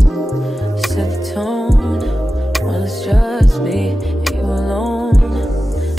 Set the tone. Well, it's just me and you alone.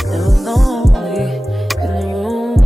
Never lonely in the room.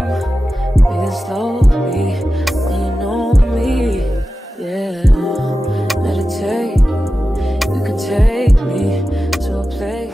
Breathing slowly when you know me. Yeah. Meditate. You can take me to a place.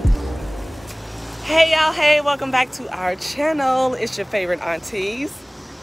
Hey y'all, hey, welcome back to our channel. It's your favorite aunties.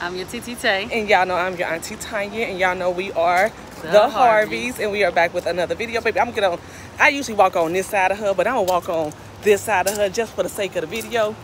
I'm your TT Tay. And y'all know I'm your auntie Tonya, and y'all know we are the, The Harveys. Harveys. and we are back with another video. Baby, I'm gonna, I usually walk on this side of her, but I'm gonna walk on this side of her just for the sake of the video.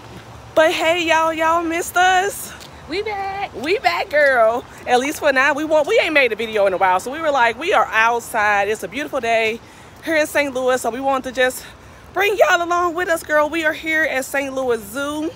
But hey, y'all, y'all missed us. We back. We back, girl. At least for now. We want. We ain't made a video in a while, so we were like, we are outside. It's a beautiful day here in St. Louis, so we want to just bring y'all along with us, girl. We are here at St. Louis Zoo.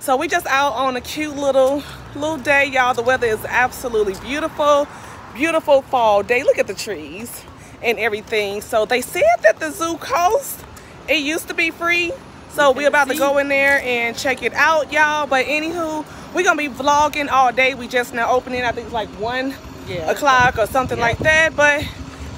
So we just out on a cute little little day, y'all. The weather is absolutely beautiful. Beautiful fall day. Look at the trees and everything. So they said that the zoo cost it used to be free. So we're about to go in there and check it out, y'all. But anywho, we're gonna be vlogging all day. We just now opening. I think it's like one Yeah. o'clock or something Yeah. like that. But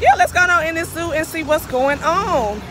yeah, let's go down in this zoo and see what's going on.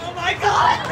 Oh my god!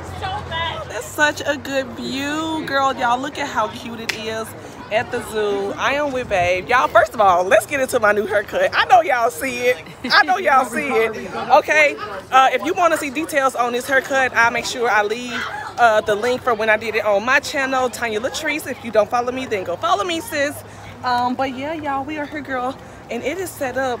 That's such a good view, girl. Y'all, look at how cute it is at the zoo. I am with Babe. Y'all, first of all, let's get into my new haircut. I know y'all see it. I know y'all see it. Okay, uh, if you want to see details on this haircut, I'll make sure I leave uh, the link for when I did it on my channel, Tonya Latrice. If you don't follow me, then go follow me, sis. Um, but yeah, y'all, we are here, girl, and it is set up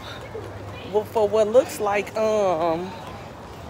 for what looks like um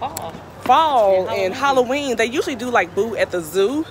Fall. Fall And and Halloween. They usually do like boo at the zoo,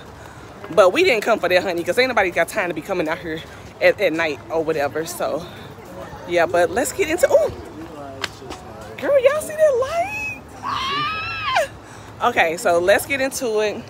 but we didn't come for that, honey, because ain't nobody got time to be coming out here at, at night or whatever. So, yeah, but let's get into. Oh, girl, y'all see that light? Ah! Okay, so let's get into it.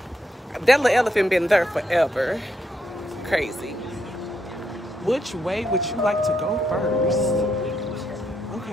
That little elephant been there forever. Crazy. Which way would you like to go first?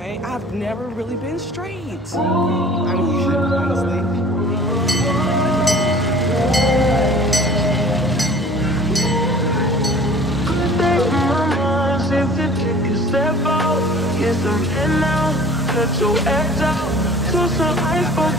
Okay, I've never really been straight. I mean, honestly. Get some in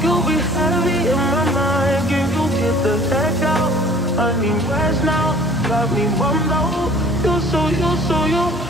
you'll be heavy in my mind. Can you get the heck out? I need rest now, got me bummed out. You so, you so, you,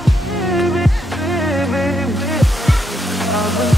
I've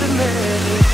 been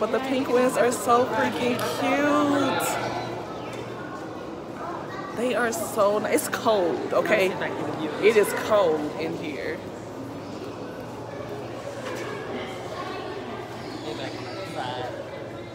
But the penguins are so freaking cute. They are so nice. It's cold, okay? It is cold in here.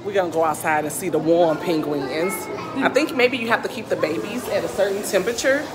We're gonna go outside and see the warm penguins. I think maybe you have to keep the babies at a certain temperature,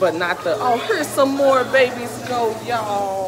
but not the. Oh, here's some more babies go, y'all.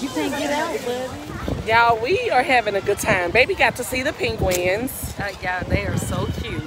You can't get out, buddy. Y'all, we are having a good time. Baby got to see the penguins. Uh, yeah, they are so cute.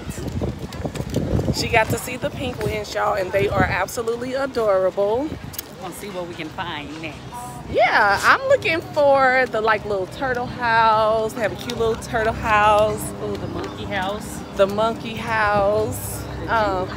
She got to see the penguins, y'all, and they are absolutely adorable. We're gonna see what we can find next. Yeah, I'm looking for the like little turtle house. They have a cute little turtle house. Oh, the monkey house. the monkey house, um,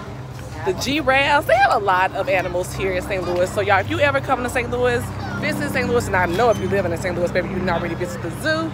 the giraffes. They have a lot of animals here in St. Louis. So y'all, if you ever come to St. Louis, visit St. Louis, and I know if you live in St. Louis, baby, you not already visit the zoo.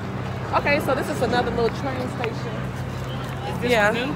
Okay, so this is another little train station. Is this Yeah. new?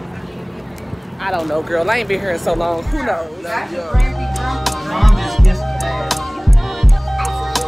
I don't know, girl. I ain't been here in so long. Who knows? Better than yours, thing is a life that's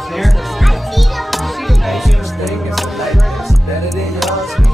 better than yours. Left yours, thing is better than yours.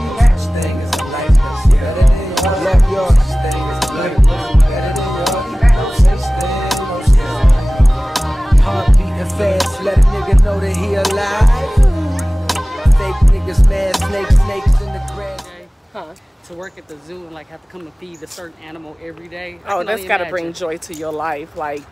To work at the zoo and like have to come and feed a certain animal every day. Oh, that's got to bring joy to your life. Like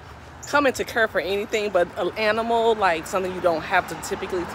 coming to care for anything, but an animal, like something you don't have to typically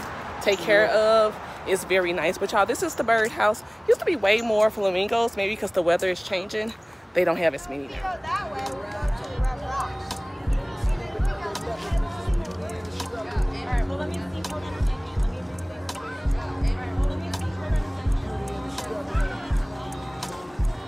take care of, is very nice. But y'all, this is the birdhouse. Used to be way more flamingos, maybe because the weather is changing. They don't have as many now.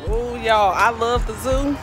Ooh, y'all, I love the zoo.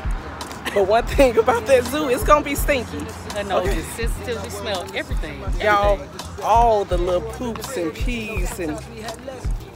But one thing about that zoo, it's gonna be stinky. I know, Okay. the sensitivity smell everything. Y'all, all the little poops and peas and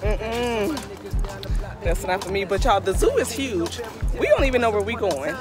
mm-mm. That's not for me. But y'all, the zoo is huge. We don't even know where we going.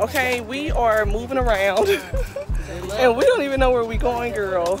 Okay, we are moving around. and we don't even know where we going, girl.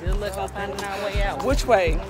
Good luck on finding our way out. Which way?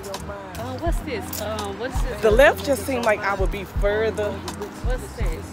What's this? Um, what's this? The left just seemed like I would be further. What's this?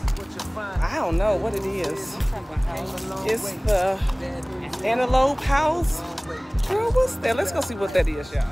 I don't know what it is. Some type of house. It's the antelope house. Girl, what's that? Let's go see what that is, y'all.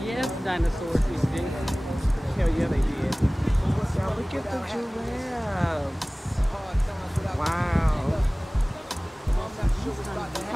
Yes, dinosaurs used to. Hell yeah, they did. Look at the giraffes.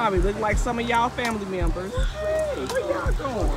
Probably look like some of y'all family members. Hey, where y'all going?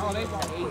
Oh, they about 18.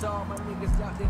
To all my niggas out there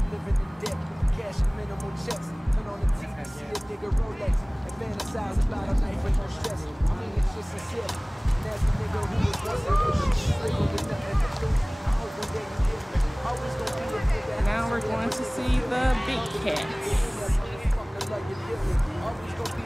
and fantasize about a life with no stress. I mean, it's just a shit. And as a nigga who was once a rich, struggle with nothing to do. I hope one day you get me. Always gonna be a nigga. Now we're going to see the big cats.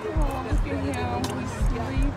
Oh, look at him. He's sleeping.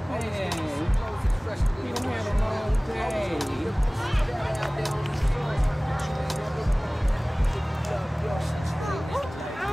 He done had a long day.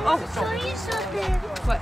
Oh, show you something. What?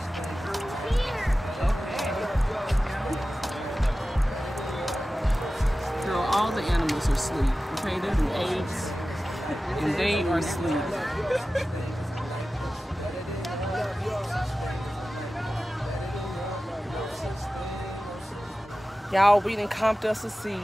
Are asleep. Okay, there's an apes, and they are asleep. Y'all, we done comped us a seat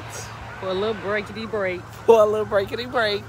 For a little breakity break. for a little breakity break.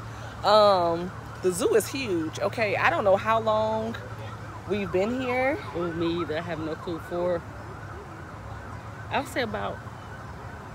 Um, the zoo is huge. Okay, I don't know how long we've been here. Oh, me either. I have no clue for. I'll say about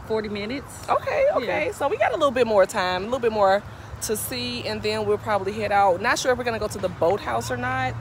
40 minutes. Okay, okay. Yeah. So we got a little bit more time, a little bit more to see, and then we'll probably head out. Not sure if we're gonna go to the boathouse or not.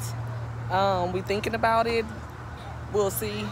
Um, we thinking about it. We'll see.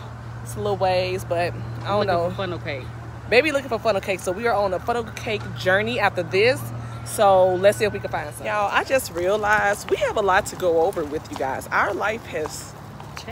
It's a little ways, but I don't Looking know. for funnel cake. Baby looking for funnel cake. So we are on a funnel cake journey after this. So let's see if we can find some. Y'all, I just realized we have a lot to go over with you guys. Our life has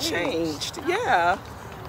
changed. Yeah.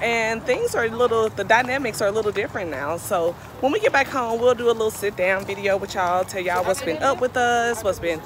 And things are a little, the dynamics are a little different now. So when we get back home, we'll do a little sit down video with y'all, tell y'all what's been up with us, what's been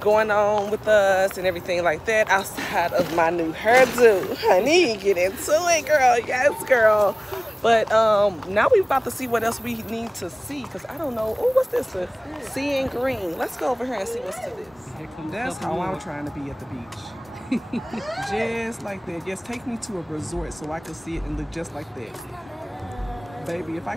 going on with us and everything like that outside of my new hairdo. Honey, get into it, girl. Yes, girl. But um, now we're about to see what else we need to see because I don't know. Oh, what's this? A seeing green. Let's go over here and see what's to this. Here comes That's how I'm trying to be at the beach. just like that. Just take me to a resort so I can see it and look just like that. Baby, if I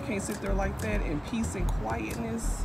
can't sit there like that in peace and quietness,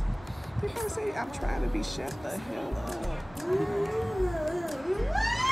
they gonna say I'm trying to be shut the hell up.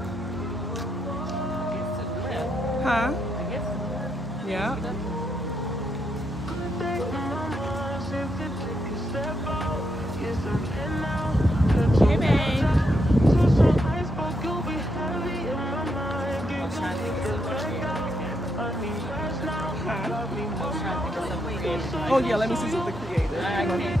Oh yeah, let me see something creative. I can't.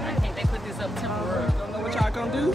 I can't. They put this up temporarily. Don't know what y'all gonna do.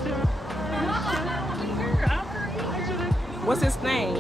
What's his name?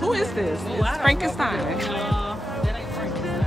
Who is this? Ooh, it's Frankenstein. No, that ain't Frankenstein.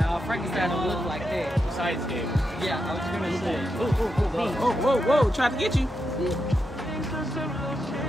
Now Frankenstein don't look like that. Besides him. Yeah, I was gonna say. Oh, oh, oh, oh, whoa, whoa! Tried to get you.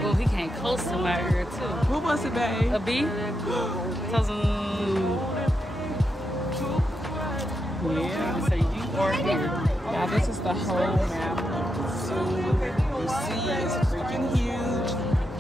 Well, he came close to my ear too. Who was it, babe? A bee. Tell yeah. Say you are here. Now this is the whole map of the zoo. You see it's freaking huge.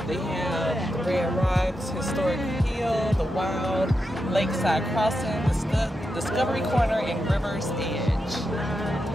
They have Red Rocks, Historic Hill, the Wild, Lakeside Crossing, the Discovery Corner, and River's Edge.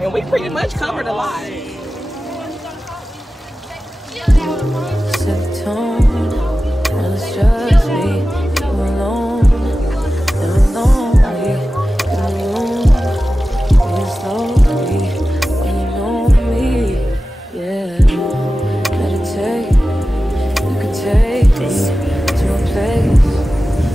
And we pretty much covered a lot.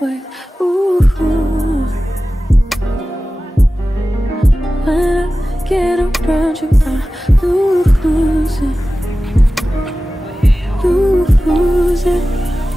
Me ooh. When I get around you, I lose it, lose it,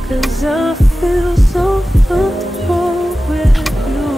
'cause I feel so alone with you.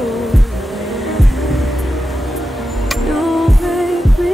You make me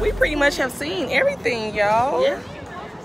We pretty much have seen everything, y'all. Yeah.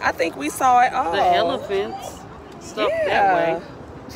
I think we saw it all. The elephants, stuff Yeah. that way.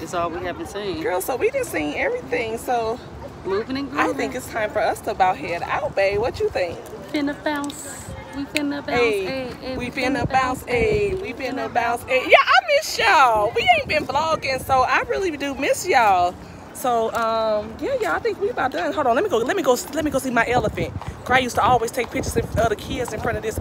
Is all we haven't seen. Girl, so we done seen everything. So Moving and grooving. I think it's time for us to about head out, babe. What you think? finna bounce. We finna bounce. Hey, Hey, hey, we finna bounce, hey, we finna bounce, hey. Yeah, I miss y'all. We ain't been vlogging, so I really do miss y'all. So, um, yeah, yeah, I think we about done. Hold on, let me go, let me go, let me go see my elephant. Cause I used to always take pictures of other kids in front of this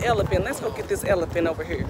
elephant. Let's go get this elephant over here.